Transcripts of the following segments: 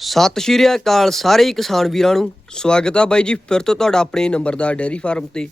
ਸਤਿ ਸ਼੍ਰੀ ਅਕਾਲ ਸਾਰੇ ਹੀ ਕਿਸਾਨ ਵੀਰਾਂ ਨੂੰ। ਸਵਾਗਤ ਆ ਬਾਈ ਜੀ, ਫਿਰ ਤੋਂ ਤੁਹਾਡਾ ਆਪਣੇ ਨੰਬਰਦਾਰ ਡੇਅਰੀ ਫਾਰਮ ਤੇ।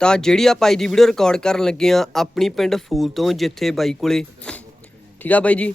ਤਾਂ ਜਿਹੜੀ ਆਪਾਂ ਅੱਜ ਦੀ ਵੀਡੀਓ ਰਿਕਾਰਡ ਕਰਨ ਲੱਗੇ ਆ, ਆਪਣੀ ਪਿੰਡ ਫੂਲ ਤੋਂ, ਜਿੱਥੇ ਬਾਈ ਕੋਲੇ। ਠੀਕ ਆ ਬਾਈ ਜੀ,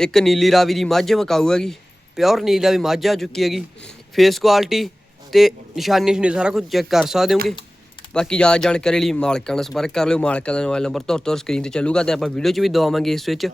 ਇੱਕ ਨੀਲੀ ਰਾਵੀ ਦੀ ਮੱਝ ਵਕਾਊ ਹੈਗੀ, ਪਿਓਰ ਨੀਲੀ ਰਾਵੀ ਮੱਝ ਆ ਚੁੱਕੀ ਹੈਗੀ। ਫੇਸ ਕੁਆਲਿਟੀ ਤੇ ਨਿਸ਼ਾਨੀ ਸ਼ਨੀ ਸਾਰਾ ਕੁਝ ਚੈੱਕ ਕਰ ਸਕਦੇ ਹੋਗੇ। ਬਾਕੀ ਜ਼ਿਆਦਾ ਜਾਣਕਾਰੀ ਲਈ ਮਾਲਕਾਂ ਨਾਲ ਸੰਪਰਕ ਕਰ ਲਿਓ, ਮਾਲਕਾਂ ਦਾ ਮੋਬਾਈਲ ਨੰਬਰ ਤੁਹਾਡੇ ਤੋਂ ਸਕਰੀਨ ਤੇ ਚੱਲੂਗਾ ਤੇ ਆਪਾਂ ਵੀਡੀਓ 'ਚ ਵੀ ਦਵਾਵਾਂਗੇ ਇਸ ਵਿੱਚ।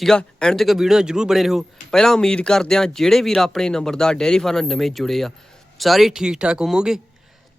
ਠੀਕ ਆ? ਐਂਡ ਤੱਕ ਵੀਡੀਓ ਜਰੂਰ ਬਣੇ ਰਹੋ। ਪਹਿਲਾਂ ਉਮੀਦ ਕਰਦੇ ਆ ਜਿਹੜੇ ਵੀਰ ਆਪਣੇ ਨੰਬਰ ਦਾ ਡੈਰੀ ਫਾਰਮ ਨਵੇਂ ਜੁੜੇ ਆ, ਸਾਰੇ ਠੀਕ ਠਾਕ ਹੋਵੋਗੇ?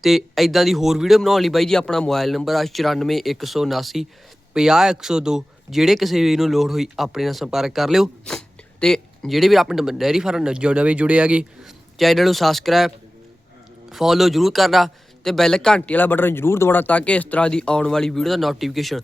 ਤੇ ਐਦਾਂ ਦੀ ਹੋਰ ਵੀਡੀਓ ਬਣਾਉਣ ਲਈ ਬਾਈ ਜੀ ਆਪਣਾ ਮੋਬਾਈਲ ਨੰਬਰ ਆ 94179 50102 ਜਿਹੜੇ ਕਿਸੇ ਵੀਰ ਨੂੰ ਲੋੜ ਹੋਈ ਆਪਣੇ ਨਾਲ ਸੰਪਰਕ ਕਰ ਲਿਓ। ਤੇ ਜਿਹੜੇ ਵੀ ਆਪਣੇ ਡੈਰੀ ਫਾਰਮ ਜੁੜੇ ਜੁੜੇ ਹੈਗੇ ਚੈਨਲ ਨੂੰ ਸਬਸਕ੍ਰਾਈਬ ਫੋਲੋ ਜਰੂਰ ਕਰਨਾ ਤੇ ਬੈਲ ਘੰਟੀ ਵਾਲਾ ਬਟਨ ਜਰੂਰ ਦਬਾਉਣਾ ਤਾਂ ਕਿ ਇਸ ਤਰ੍ਹਾਂ ਦੀ ਆਉਣ ਵਾਲੀ ਵੀਡੀਓ ਦਾ ਨੋਟੀਫਿਕੇਸ਼ਨ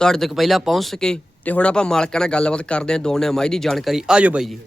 ਤੁਹਾਡੇ ਤੱਕ ਪਹਿਲਾਂ ਪਹੁੰਚ ਸਕੇ। ਤੇ ਹੁਣ ਆਪਾਂ ਮਾਲਕਾਂ ਨਾਲ ਗੱਲਬਾਤ ਕਰਦੇ ਹਾਂ ਦੋਨੇ ਮਾਈ ਦੀ ਜਾਣਕਾਰੀ। ਆਜੋ ਬਾਈ ਜੀ।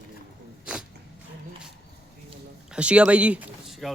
ਹਸ਼ੀਆ ਬਾਈ ਜੀ। ਸਤਿ ਸ਼੍ਰੀ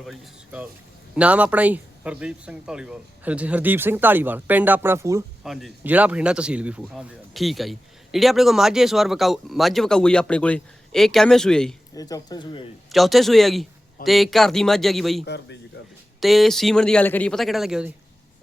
ਅਕਾਲ ਨਾਮ ਆਪਣਾ ਜੀ? ਹਰਦੀਪ ਸਿੰਘ ਢਾਲੀਵਾਲ ਹਰ- ਹਰਦੀਪ ਸਿੰਘ ਢਾਲੀਵਾਲ ਪਿੰਡ ਆਪਣਾ ਫੂਲ? ਹਾਂਜੀ। ਜ਼ਿਲ੍ਹਾ ਬਠਿੰਡਾ ਤਹਿਸੀਲ ਵੀ ਫੂਲ। ਹਾਂਜੀ ਹਾਂਜੀ। ਠੀਕ ਆ ਜੀ। ਜਿਹੜੀ ਆਪਣੇ ਕੋਲ ਮੱਝ ਇਸ ਵਾਰ ਵਕਾਊ ਮੱਝ ਵਕਾਊ ਜੀ ਆਪਣੇ ਕੋਲੇ ਇਹ ਕਿਵੇਂ ਸੂਏ ਜੀ? ਇਹ ਚੌਥੇ ਸੂਏ ਜੀ। ਚੌਥੇ ਸੂਏ ਹੈਗੀ ਤੇ ਘਰ ਦੀ ਮੱਝ ਹੈਗੀ ਬਾਈ ਘਰ ਦੀ ਜੀ ਘਰ ਦੀ। ਤੇ ਸੀਮਨ ਦੀ ਗੱਲ ਕਰੀਏ ਪਤਾ ਕਿਹੜਾ ਲੱਗਿਆ ਉਹਦੇ?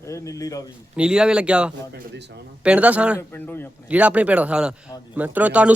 ਇਹ ਨੀਲੀ ਰਾਵੀ। ਨੀਲੀ ਦਾ ਵੀ ਲੱਗਿਆ ਵਾ? ਪਿੰਡ ਦੀ ਸਾਨ ਪਿੰਡ ਦਾ ਸਾਣ ਪਿੰਡੋਂ ਹੀ ਆਪਣੇ। ਜਿਹੜਾ ਆਪਣੇ ਪਿੰਡ ਦਾ ਸਾਣ ਆ। ਮਿੱਤਰੋ ਤੁਹਾਨੂੰ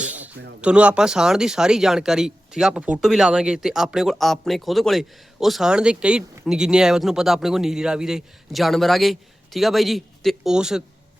ਤੁਹਾਨੂੰ ਆਪਾਂ ਸਾਣ ਦੀ ਸਾਰੀ ਜਾਣਕਾਰੀ ਠੀਕ ਆ ਆਪਾਂ ਫੋਟੋ ਵੀ ਲਾ ਦਾਂਗੇ ਤੇ ਆਪਣੇ ਕੋਲ ਆਪਣੇ ਖੁਦ ਕੋਲੇ ਉਹ ਸਾਣ ਦੇ ਕਈ ਨਗੀਨੇ ਆਏ ਵਾ ਤੁਹਾਨੂੰ ਪਤਾ ਆਪਣੇ ਕੋਲ ਨੀਲੀ ਰਾਵੀ ਦੇ ਜਾਨਵਰ ਆਗੇ ਠੀਕ ਆ ਬਾਈ ਜੀ? ਤੇ ਉਸ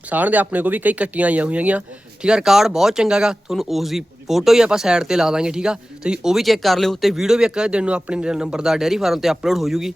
ਸਾਣ ਦੇ ਆਪਣੇ ਕੋਲ ਵੀ ਕਈ ਕੱਟੀਆਂ ਆਈਆਂ ਹੋਈਆਂ ਗੀਆਂ ਠੀਕ ਆ ਰਿਕਾਰਡ ਬਹੁਤ ਚੰਗਾ ਗਾ ਤੁਹਾਨੂੰ ਉਸ ਦੀ ਫੋਟੋ ਹੀ ਆਪਾਂ ਸਾਈਡ ਤੇ ਲਾ ਦਾਂਗੇ ਠੀਕ ਆ? ਤੁਸੀਂ ਉਹ ਵੀ ਚੈੱਕ ਕਰ ਲਿਓ ਤੇ ਵੀਡੀਓ ਵੀ ਇੱਕ ਦਿਨ ਨੂੰ ਆਪਣੇ ਨੰਬਰ ਦਾ ਡੈਰੀ ਫਾਰਮ ਤੇ ਅਪਲੋਡ ਹੋ ਜੂਗੀ।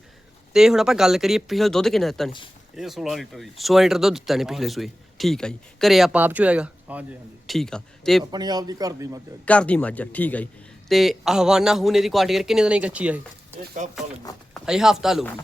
ਤੇ ਹੁਣ ਆਪਾਂ ਗੱਲ ਕਰੀਏ ਪਿਛਲੇ ਦੁੱਧ ਕਿੰਨਾ ਦਿੱਤਾ ਨੇ? ਇਹ 16 ਲੀਟਰ ਜੀ। 100 ਲੀਟਰ ਦੁੱਧ ਦਿੱਤਾ ਨੇ ਪਿਛਲੇ ਸੂਏ। ਠੀਕ ਆ ਜੀ। ਘਰੇ ਆਪਾਂ ਆਪ ਚ ਹੋਏਗਾ ਹਾਂਜੀ ਹਾਂਜੀ। ਠੀਕ ਆ। ਤੇ ਆਪਣੀ ਆਪ ਦੀ ਘਰ ਦੀ ਮੱਝ ਆ ਜੀ। ਘਰ ਦੀ ਮੱਝ ਆ ਠੀਕ ਆ ਜੀ। ਤੇ ਹਵਾਨਾ ਹੂਨੇ ਦੀ ਕੁਆਲਿਟੀ ਕਿੰਨੇ ਦਿਨਾਂ ਦੀ ਕੱਚੀ ਆ ਇਹ? ਇਹ ਕੱਪ ਲੱਗੀ ਹਜੇ ਹਫਤਾ ਲਊਗੀ।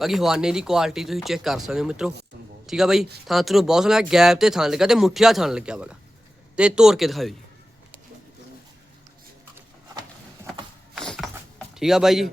ਬਾਕੀ ਹਵਾਨੇ ਦੀ ਕੁਆਲਿਟੀ ਤੁਸੀਂ ਚੈੱਕ ਕਰ ਸਕਦੇ ਹੋ ਮਿੱਤਰੋ। ਠੀਕ ਆ ਬਾਈ ਥਾਂ ਤੁਹਾਨੂੰ ਬਹੁਤ ਸੋਹਣਾ ਗੈਪ ਤੇ ਥਾਂ ਲੱਗਾ ਤੇ ਮੁੱਠਿਆ ਥਾਂ ਲੱਗਿਆ ਵਗਾ ਤੇ ਤੋੜ ਕੇ ਦਿਖਾਓ ਜੀ। ਠੀਕ ਆ ਬਾਈ ਜੀ।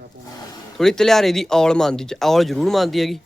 ਥੋੜੀ ਤਲਿਆਰੇ ਦੀ ਔਲ ਮੰਨਦੀ ਔਲ ਜ਼ਰੂਰ ਮੰਨਦੀ ਹੈਗੀ।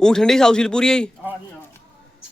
ਉਹ ਠੰਡੀ ਸਾਊਸੀਲ ਪੂਰੀ ਹੈ ਜੀ? ਹਾਂਜੀ ਹਾਂ।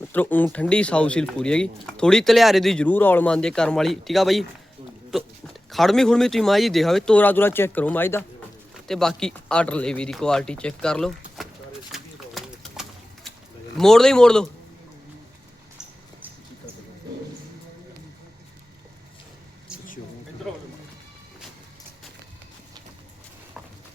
ਮਿੱਤਰੋ ਊਂ ਠੰਡੀ ਸਾਊਸੀਲ ਪੂਰੀ ਹੈਗੀ। ਥੋੜੀ ਤਲਿਆਰੇ ਦੀ ਜ਼ਰੂਰ ਔਲ ਮੰਨਦੀ ਹੈ ਕਰਮ ਵਾਲੀ ਠੀਕ ਆ ਬਾਈ? ਖੜਮੀ ਖੁੜਮੀ ਤੁਸੀਂ ਮਾਈ ਜੀ ਦੇਖਾਵੇ ਤੋਰਾ ਤੋਰਾ ਚੈੱਕ ਕਰੋ ਮਾਈ ਦਾ। ਤੇ ਬਾਕੀ ਆਰਡਰ ਲੇਵੀ ਦੀ ਕੁਆਲਿਟੀ ਚੈੱਕ ਕਰ ਲਓ। ਮੋੜ ਲਈ ਮੋੜ ਲਓ।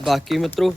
ਬਾਕੀ ਮਿੱਤਰੋ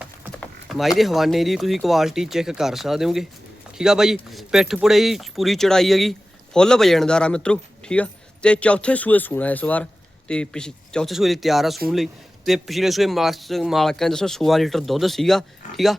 ਮਾਈ ਦੇ ਹਵਾਨੇ ਦੀ ਤੁਸੀਂ ਕੁਆਲਿਟੀ ਚੈੱਕ ਕਰ ਸਕਦੇ ਹੋਗੇ। ਠੀਕ ਆ ਬਾਈ ਪਿੱਠ ਪੁੜੇ ਦੀ ਪੂਰੀ ਚੜਾਈ ਹੈਗੀ ਫੁੱਲ ਵਜਣਦਾਰ ਆ ਮਿੱਤਰੋ ਠੀਕ ਆ। ਤੇ ਚੌਥੇ ਸੂਏ ਸੂਣਾ ਇਸ ਵਾਰ ਤੇ ਚੌਥੇ ਸੂਏ ਦੀ ਤਿਆਰ ਆ ਸੂਣ ਲਈ। ਤੇ ਪਿਛਲੇ ਸੂਏ ਮਾਲਕ- ਮਾਲਕਾਂ ਨੇ ਦੱਸੋ 16 ਲੀਟਰ ਦੁੱਧ ਸੀਗਾ ਠੀਕ ਆ।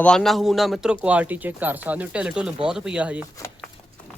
ਹਵਾਨਾ ਹੂਨਾ ਮਿੱਤਰੋ ਕੁਆਲਿਟੀ ਚੈੱਕ ਕਰ ਸਕਦੇ ਹੋ। ਢਿੱਲ ਢੁੱਲ ਬਹੁਤ ਪਈ ਆ ਹਜੇ।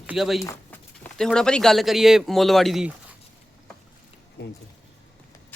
ਠੀਕ ਆ ਬਾਈ ਜੀ। ਤੇ ਹੁਣ ਆਪਾਂ ਦੀ ਗੱਲ ਕਰੀਏ ਮੁੱਲਵਾੜੀ ਦੀ।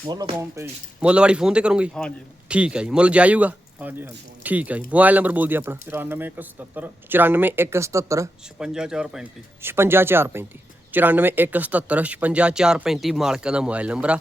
ਮੁੱਲ ਫੋਨ ਤੇ ਮੁੱਲਵਾੜੀ ਫੋਨ ਤੇ ਕਰੂੰਗੀ? ਹਾਂਜੀ। ਠੀਕ ਆ ਜੀ ਮੁੱਲ ਜਾਇਊਗਾ? ਹਾਂਜੀ ਹਾਂਜੀ। ਠੀਕ ਆ ਜੀ। ਮੋਬਾਈਲ ਨੰਬਰ ਬੋਲ ਦਿਓ ਆਪਣਾ। 94177 94177 56435 56435 94177 56435 ਮਾਲਕਾਂ ਦਾ ਮੋਬਾਈਲ ਨੰਬਰ ਆ।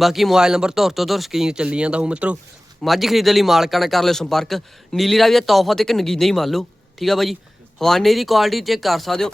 ਬਾਕੀ ਮੋਬਾਈਲ ਨੰਬਰ ਧੁਰ ਤੋਂ ਧੁਰ ਸਕਰੀਨ ਚੱਲੀ ਜਾਂਦਾ ਹੂੰ ਮਿੱਤਰੋ। ਮੱਝ ਖਰੀਦਣ ਲਈ ਮਾਲਕਾਂ ਨਾਲ ਕਰ ਲਿਓ ਸੰਪਰਕ। ਨੀਲੀ ਰਾਵੀ ਦਾ ਤੋਹਫਾ ਤੇ ਇੱਕ ਨਗੀਨਾ ਹੀ ਮੰਨ ਲਓ। ਠੀਕ ਆ ਬਾਈ ਜੀ? ਹਵਾਨੇ ਦੀ ਕੁਆਲਿਟੀ ਚੈੱਕ ਕਰ ਸਕਦੇ ਹੋ।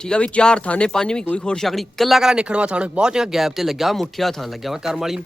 ਠੀਕ ਆ ਵੀ ਚਾਰ ਥਾਨੇ ਪੰਜ ਵੀ ਕੋਈ ਖੋੜ ਛਕੜੀ ਕੱਲਾ ਕੱਲਾ ਨਿਖੜਵਾ ਥਾਨ ਬਹੁਤ ਚੰਗਾ ਗੈਪ ਤੇ ਲੱਗਾ ਮੁੱਠਿਆ ਥਾਨ ਲੱਗਿਆ ਵਾ ਕਰਮ ਵਾਲੀ ਨੂੰ।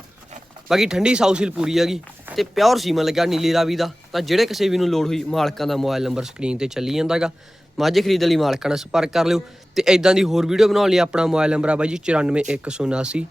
ਬਾਕੀ ਠੰਡੀ ਸਾਊਸੀਲ ਪੂਰੀ ਹੈਗੀ ਤੇ ਪਿਓਰ ਸੀਮਾ ਲੱਗਾ ਨੀਲੀ ਰਾਵੀ ਦਾ। ਤਾਂ ਜਿਹੜੇ ਕਿਸੇ ਵੀ ਨੂੰ ਲੋੜ ਹੋਈ ਮਾਲਕਾਂ ਦਾ ਮੋਬਾਈਲ ਨੰਬਰ ਸਕਰੀਨ ਤੇ ਚੱਲੀ ਜਾਂਦਾਗਾ। ਮੱਝ ਖਰੀਦਣ ਲਈ ਮਾਲਕਾਂ ਨਾਲ ਸੰਪਰਕ ਕਰ ਲਿਓ। ਤੇ ਇਦਾਂ ਦੀ ਹੋਰ ਵੀਡੀਓ ਬਣਾਉਣ ਲਈ ਆਪਣਾ ਮੋਬਾਈਲ ਨੰਬਰ ਆ ਬਾਈ ਜੀ 94179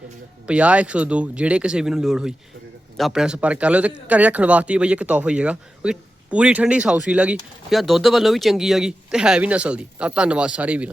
50102 ਜਿਹੜੇ ਕਿਸੇ ਵੀ ਨੂੰ ਲੋੜ ਹੋਈ ਆਪਣੇ ਸੰਪਰਕ ਕਰ ਲਿਓ ਤੇ ਘਰੇ ਰੱਖਣ ਵਾਸਤੇ ਬਈ ਇੱਕ ਤੋਹਫਾ ਹੀ ਹੈਗਾ। ਕਿਉਂਕਿ ਪੂਰੀ ਠੰਡੀ ਸਾਊਸੀਲ ਹੈਗੀ ਠੀਕ ਆ ਦੁੱਧ ਵੱਲੋਂ ਵੀ ਚੰਗੀ ਹੈਗੀ ਤੇ ਹੈ ਵੀ ਨਸਲ ਦੀ। ਤਾਂ ਧੰਨਵਾਦ ਸਾਰੇ ਵੀਰਾਂ